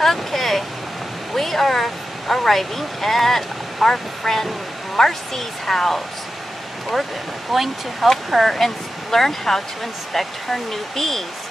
Okay, we are arriving at our friend Marcie's house. We're going to help her and learn how to inspect her new bees.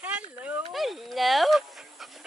Hello. Hello,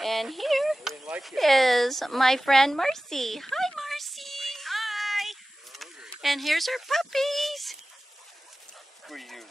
and here is my friend Marcie. Hi, Marcie. Hi. And here's her puppies. What are you?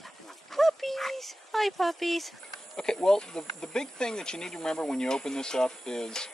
Puppies. Hi, puppies. Okay, well, the, the big thing that you need to remember when you open this up is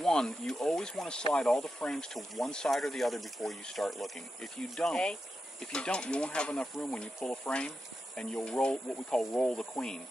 one, you always want to slide all the frames to one side or the other before you start looking. If you don't, Okay. if you don't, you won't have enough room when you pull a frame, and you'll roll what we call roll the queen,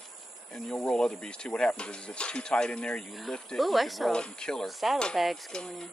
and you'll roll other bees too. What happens is, it's too tight in there. You lift it, Ooh, you I can roll it and kill her. Saddlebags going in.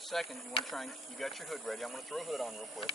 Second, you want to try and you got your hood ready. I'm going to throw a hood on real quick.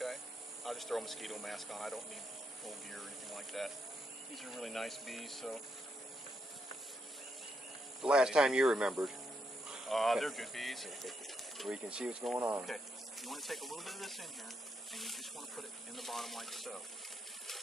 Okay, I'll just throw a mosquito mask on. I don't need full gear or anything like that. These are really nice bees, so The last time you remembered, uh, they're good bees. we can see what's going on. Okay, you want to take a little bit of this in here, and you just want to put it in the bottom like so.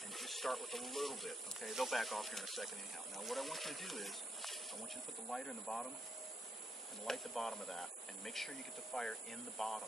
And just start with a little bit, okay? They'll back off here in a second anyhow. Now what I want you to do is, I want you to put the lighter in the bottom, and light the bottom of that, and make sure you get the fire in the bottom.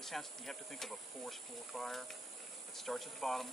This has, you have to think of a force floor fire. It starts at the bottom,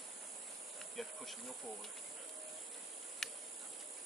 you have to push the wheel forward.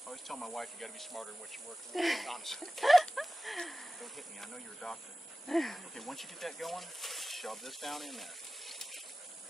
I always tell my wife you got to be smarter than what you're working with. No, Don't hit me. I know you're a doctor. Okay, once you get that going, shove this down in there.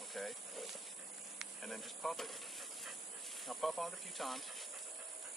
Okay? And then just puff it. Now puff on it a few times.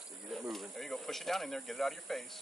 So get it moving. There you go. Push it down in there. Get it out of your face.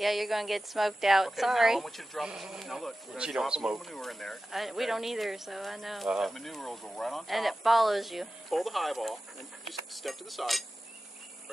Yeah, you're going to get smoked out. Okay, Sorry. now I want you to drop this. Now look, we're going to She don't drop a little smoke. manure in there. I, we don't either, so I know. Uh, That manure will go right on top. And it follows you. pull the highball and just step to the side.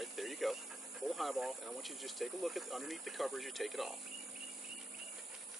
Right there you go. Pull the highball, and I want you to just take a look at underneath the cover as you take it off.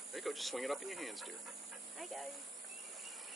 There you go. Just swing it up in your hands, dear. Hi, guys.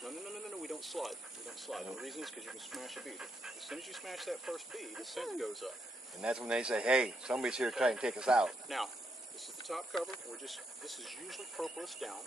No, no, no, no, no, no. We don't slide. We don't slide. The reason is because you can smash a bead. As soon as you smash that first bead, the scent hmm. goes up. and that's when they say, hey, somebody's here trying to take us out. Now, this is the top cover. We're just. This is usually propolis down.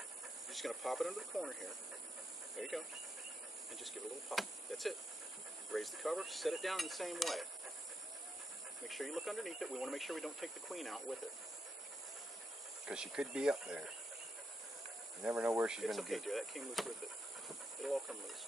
You're just gonna pop it under the corner here. There you go. And just give it a little pop. That's it. Raise the cover. Set it down the same way. Make sure you look underneath it. We want to make sure we don't take the queen out with it. Because she could be up there. You never know where she's going to okay, be. dear. That came loose with it. It'll all come loose.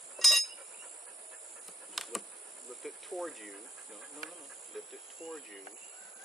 Lift, lift it towards you. No, no, no, no. Lift it towards you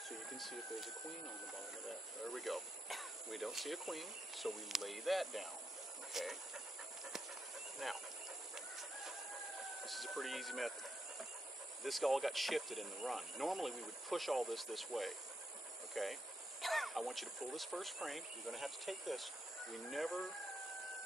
so you can see if there's a queen on the bottom of that. There we go. We don't see a queen, so we lay that down. Okay. Now, this is a pretty easy method. This all got shifted in the run. Normally we would push all this this way. Okay. I want you to pull this first frame. You're going to have to take this. We never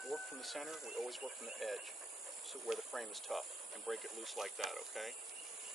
work from the center. We always work from the edge, so where the frame is tough, and break it loose like that. Okay.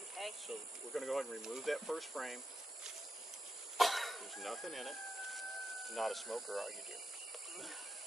Okay. So we're going to go ahead and remove that first frame. There's nothing in it. Not a smoker, are you, dear?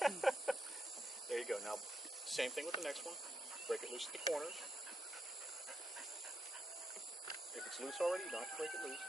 there you go. Now, same thing with the next one. Break it loose at the corners. If it's loose already, you don't have to break it loose.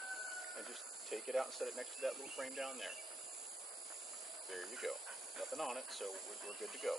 And just take it out and set it next to that little frame down there. There you go. Nothing on it, so we're, we're good to go.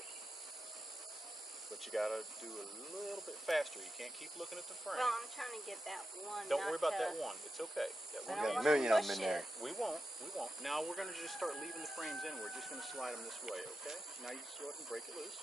But you gotta do a little bit faster. You can't keep looking at the frame. Well, I'm trying to get that one. Don't worry about to- that one. It's okay. I That We one don't got a million of them in there. we won't. We won't. Now we're going to just start leaving the frames in. We're just going to slide them this way, okay? Now you just go ahead and break it loose.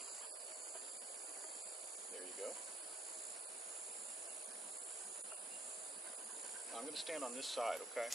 There you go. I'm going to stand on this side, okay?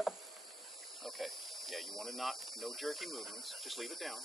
Okay. Yeah, you want to not, no jerky movements. Just leave it down.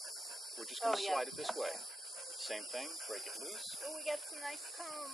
We're just going Oh, to yeah. slide it this way. Same thing. Break it loose. Oh, we got some nice comb.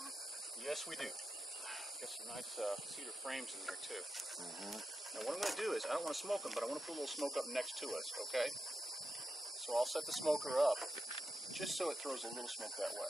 Yes, we do. Got some nice uh, cedar frames in there too. Mhm. Now what I'm going to do is, I don't want to smoke them, but I want to put a little smoke up next to us, okay? So I'll set the smoker up, just so it throws a little smoke that way.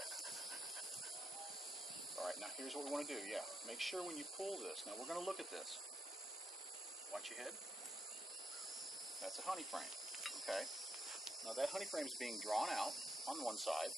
All right, now here's what we want to do, yeah. Make sure when you pull this, now we're going to look at this. Watch your head. That's a honey frame, okay? Now that honey frame is being drawn out on one side,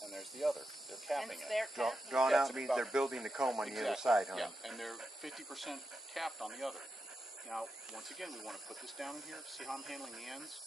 and there's the other. They're capping And it. they're Draw, drawn That's out means they're building the comb on the other side, huh? Yeah, and they're 50% capped on the other. Now, once again, we want to put this down in here. See how I'm handling the ends?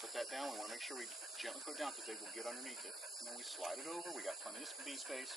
We put that down. We want to make sure we gently put it down because they will get underneath it. And then we slide it over. We got plenty of bee space.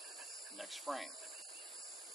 Next frame.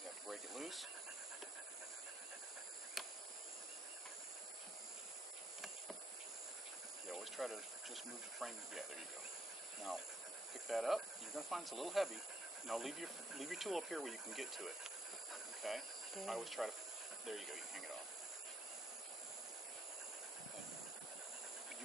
You have to break it loose. You always try to just move the frame. Yeah, there you go. Now, pick that up. You're going to find it's a little heavy. Now leave your leave your tool up here where you can get to it. Okay. I always try to. There you go. You hang it off.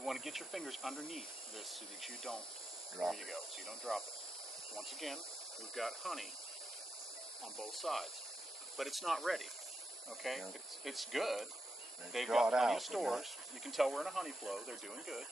You want to get your fingers underneath this so that you don't. Drop there you go. So you don't drop it. Once again, we've got honey on both sides, but it's not ready. Okay. Yeah. It's, it's good. Let's They've got it plenty out. of stores. You can tell we're in a honey flow. They're doing good.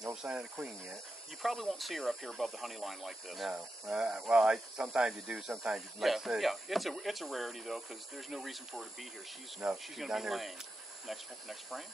No sign of the queen yet. You probably won't see her up here above the honey line like this. No. Uh, well, I sometimes you do. Sometimes you like yeah, said, yeah. It's a it's a rarity though because there's no reason for her to be here. She's No, she's, she's going to be laying. Next next frame.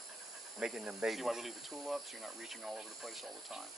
Making them babies. See why we leave the tool up so you're not reaching all over the place all the time.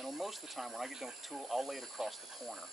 And most of the time when I get done with the tool, I'll lay it across the corner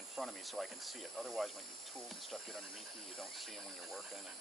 in front of me so I can see it. Otherwise, when your tools and stuff get underneath you, you don't see them when you're working, and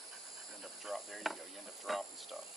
you end up drop. There you go. You end up dropping stuff.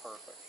Perfect.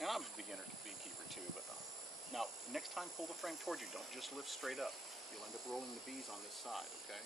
And I'm a beginner beekeeper too, but uh, now next time pull the frame towards you. Don't just lift straight up. You'll end up rolling the bees on this side. Okay.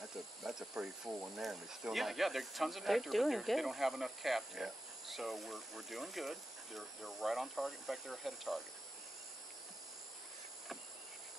That's a that's a pretty full one there, but still Yeah, not. yeah, they're tons of They're nectar, doing but they're, they good. don't have enough cap. Yeah. So we're, we're doing good. They're, they're right on target. In fact, they're ahead of target.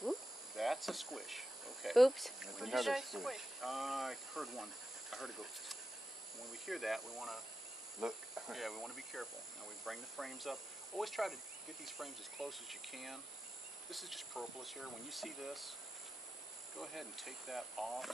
Whoop. That's a squish. Okay. Oops. That's When you another say squish. squish, Uh, I heard one. I heard it go. When we hear that, we want to, Look. yeah, we want to be careful. Now we bring the frames up. Always try to get these frames as close as you can. This is just propolis here. When you see this, go ahead and take that off.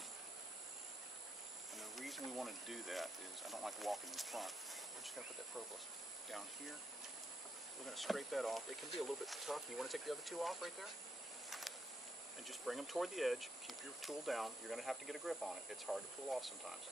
And the reason we want to do that is I don't like walking in front. We're just going to put that propolis down here. We're going to scrape that off. It can be a little bit tough. You want to take the other two off right there? And just bring them toward the edge. Keep your tool down. You're going to have to get a grip on it. It's hard to pull off sometimes.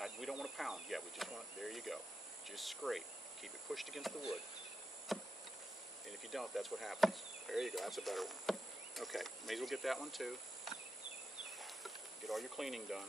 Now, we don't want to pound. Yeah, we just want, there you go. Just scrape. Keep it pushed against the wood. And if you don't, that's what happens. There you go. That's a better one. Okay, may as well get that one too. All your cleaning done.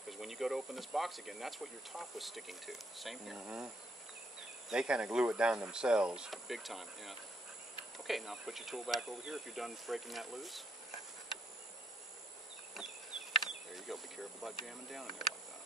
Because when you go to open this box again, that's what your top was sticking to. Same here. hmm They kind of glue it down themselves. Big time, yeah. Okay, now put your tool back over here if you're done breaking that loose. There you go. Be careful about jamming down in there like that.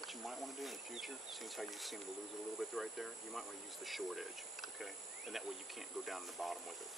What you might want to do in the future, since how you seem to lose it a little bit right there, you might want to use the short edge, okay? And that way you can't go down in the bottom with it.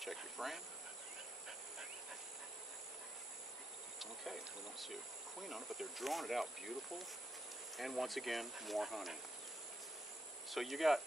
Check your frame. Okay, we don't see a queen on it, but they're drawing it out beautiful. And once again, more honey. So you got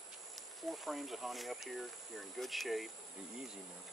four frames of honey up here. You're in good shape. Be easy now.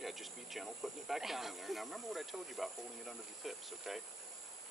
Yeah, just be gentle putting it back down in there. Now remember what I told you about holding it under the tips, okay?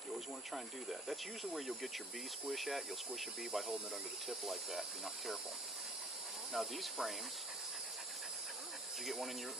You always want to try and do that. That's usually where you'll get your bee squish at. You'll squish a bee by holding it under the tip like that. Be not careful. Now these frames, did you get one in your?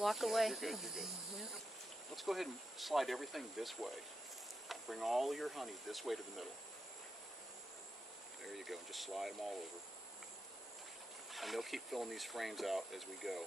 Walk Yeah, away. You're good. You're good. Let's go ahead and slide everything this way. Bring all your honey this way to the middle. There you go. And just slide them all over. And they'll keep filling these frames out as we go.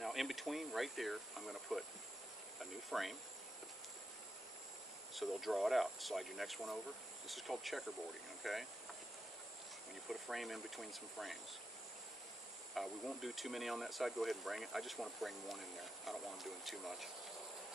Now, in between, right there, I'm going to put a new frame. So they'll draw it out. Slide your next one over. This is called checkerboarding, okay? When you put a frame in between some frames. Uh, we won't do too many on that side. Go ahead and bring it. I just want to bring one in there. I don't want them doing too much.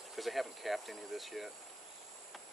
Because I haven't capped any of this yet.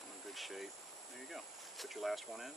I'm in good shape. There you go. Put your last one in.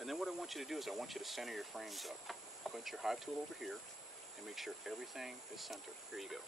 And then what I want you to do is I want you to center your frames up. Put your hive tool over here and make sure everything is centered. Here you go.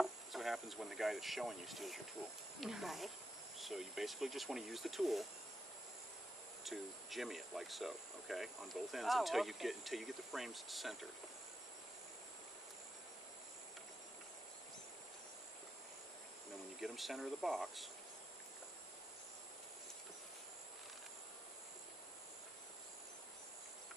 That's what happens when the guy that's showing you steals your tool. right? So you basically just want to use the tool to jimmy it like so, okay, on both ends Oh, until you get until you get the frames centered. And then when you get them center of the box,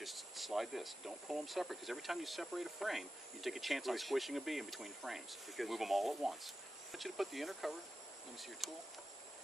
just slide this. Don't pull them separate because every time you separate a frame, you take a chance on squishing a bee in between frames. Because move them all at once. I want you to put the inner cover. Let me see your tool.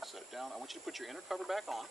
Set it down. I want you to put your inner cover back on.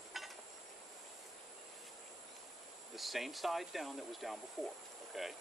The same side down that was down before. Okay.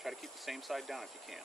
Try to keep the same side down if you can.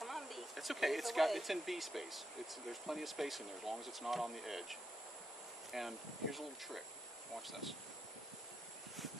Come on, bee. It's okay. It's got it's in B space. It's there's plenty of space in there as long as it's not on the edge. And here's a little trick. Watch this.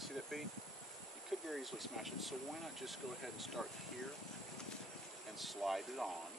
See that bead? You could very easily smash it. So why not just go ahead and start here and slide it on.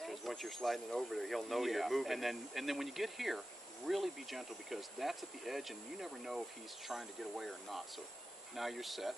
Because once you're sliding it over there, he'll know Yeah, you're moving. And then and then when you get here, really be gentle because that's at the edge and you never know if he's trying to get away or not. So now you're set.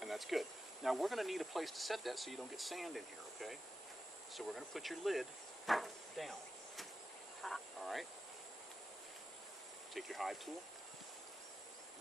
And that's good. Now we're gonna need a place to set that so you don't get sand in here, okay? So we're gonna put your lid down. Alright. Take your hive tool,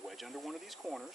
wedge under one of these corners.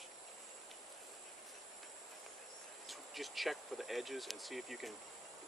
Just check for the edges and see if you can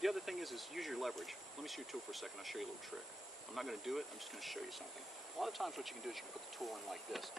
the other thing is, is use your leverage. Let me see your tool for a second. I'll show you a little trick. I'm not going to do it. I'm just going to show you something. A lot of times what you can do is you can put the tool in like this.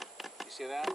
You see that?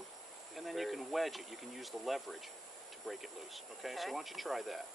And then you can wedge it. You can use the leverage to break it loose. Okay? So why don't you try that?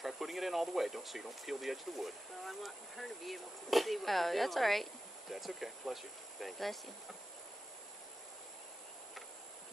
Try putting it in all the way. Don't so you don't peel the edge of the wood. Well, I want her to be able to see what Oh, we're that's doing. all right. That's okay. Bless you. Thank you. Bless you.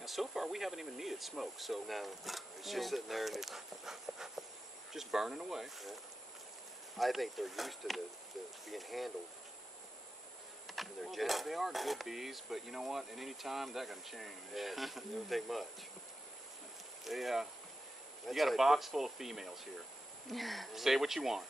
Now so far we haven't even needed smoke, so No, it's Yeah. just sitting there and it's, just burning away. I think they're used to the, the being handled. And they're Well, gentle. they, they are good bees, but you know what? At any time that can change. Yes, it don't take much. They, uh, That's you got a like box full of females here. Say what you want.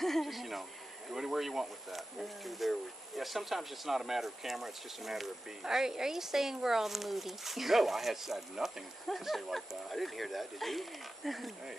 Just, you know, go anywhere you want with that. the- There's two there with. Yeah, sometimes it's not a matter of camera, it's just a matter of bees. Are, are you saying we're all moody? No, I had, I had nothing to say like that. I didn't hear that, did you? Hey.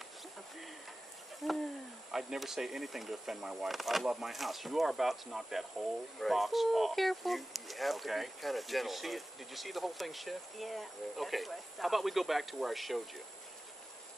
I'd never say anything to offend my wife. I love my house. You are about to knock that whole Right. box Oh, off. careful. You, you have to be kind of gentle. Did you gentle. see it? Did you see the whole thing shift? Yeah. Yeah. Okay. That's where I How about we go back to where I showed you?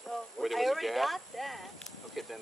Well, where there I was a gap? got that. Okay, then,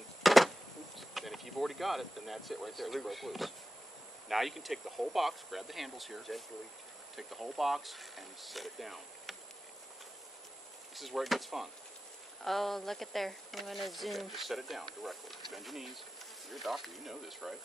oops, then if you've already got it, then that's it right there. It's It's broke loose. Now you can take the whole box, grab the handles here, Gently. take the whole box and set it down. This is where it gets fun. Oh, look at there. I'm gonna Okay, zoom. just set it down directly. Bend your knees. You're a doctor, you know this, right?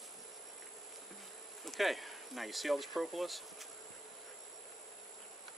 Okay, now you see all this propolis?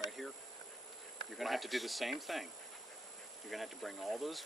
Right here? You're going to have to do the same thing. You're going to have to bring all those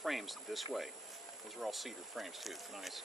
frames this way. Those are all cedar frames too. Nice.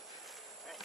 Right.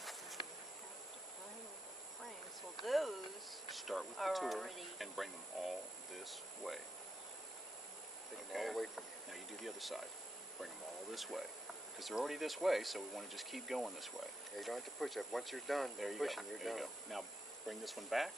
Frames. Well, those. Start with the Are tool already- and bring them all this way. Take them Okay. all away from you. Now you do the other side. Bring them all this way. Because they're already this way, so we want to just keep going this way. Yeah, you don't have to push it. Once you're done There you pushing, go. you're there done. you go. Now bring this one back.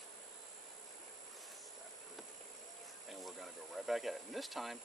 And we're going to go right back at it. And this time,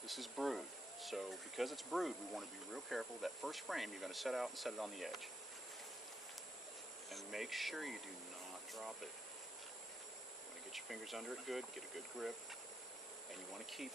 this is brood. So because it's brood, we want to be real careful. That first frame, you're going to set out and set it on the edge. And make sure you do not drop it. You want to get your fingers under it good, get a good grip. And you want to keep,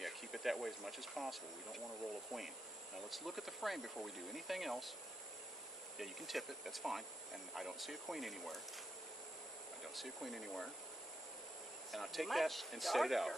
yeah, keep it that way as much as possible. We don't want to roll a queen. Now let's look at the frame before we do anything else. Yeah, you can tip it, that's fine. And I don't see a queen anywhere. I don't see a queen anywhere. And I'll take that Much and set it out.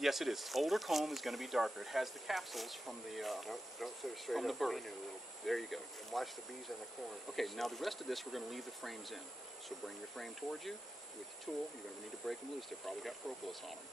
Yes, it is. Older comb is going to be darker. It has the capsules from the. Uh, Don't, don't sit straight From the bird. lean a little. there you go. And watch the bees in the corn. Okay, now the rest of this we're going to leave the frames in. So bring your frame towards you with the tool. You're going to need to break them loose. They've probably got propolis on them.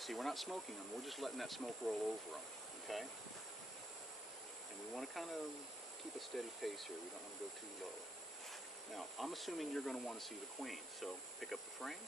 And see, we're not smoking them. We're just letting that smoke roll over them. Okay? And we want to kind of keep a steady pace here. We don't want to go too low. Now, I'm assuming you're going to want to see the queen. So pick up the frame.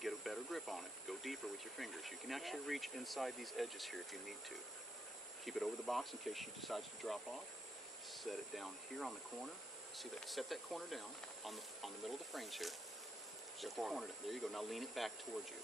Get a better grip on it. Go deeper with your fingers. You can actually reach inside these edges here if you need to. Keep it over the box in case she decides to drop off. Set it down here on the corner. See that? Set that corner down on the on the middle of the frames here. Set the corner. corner down. There you go. Now lean it back towards you.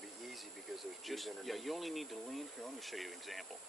It'll be easy because there's bees Just underneath. yeah. You only need to lean. Here, let me show you an example.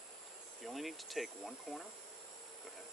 You only need to take one corner. Go ahead.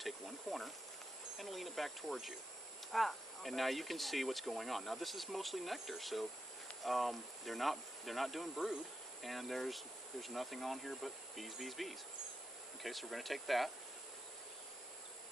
Take one corner and lean it back towards you. Ah. and now you can see what's going on. Now this is mostly nectar, so um, they're not they're not doing brood, and there's there's nothing on here but bees, bees, bees. Okay, so we're going to take that.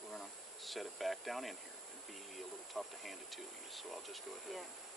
We're going to set it back down in here. It'd be a little tough to hand it to you, so I'll just go ahead. Yeah.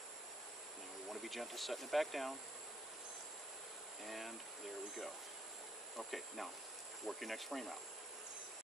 Want to be gentle, setting it back down. And there we go. Okay, now work your next frame out.